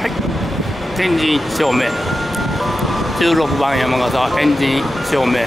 はい。天神1丁目。16番山形天神1丁目。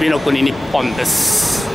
美の国日本です。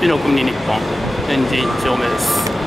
美の国日本天神1丁目です。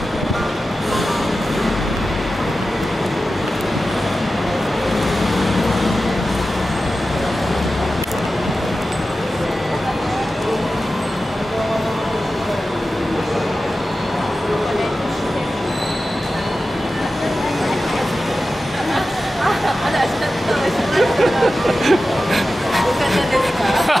ちょ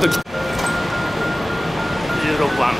っと16番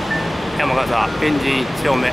山形天神1丁目16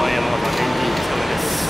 番山形天神1丁目です。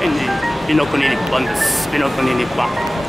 天神美の国日本です。美の国日本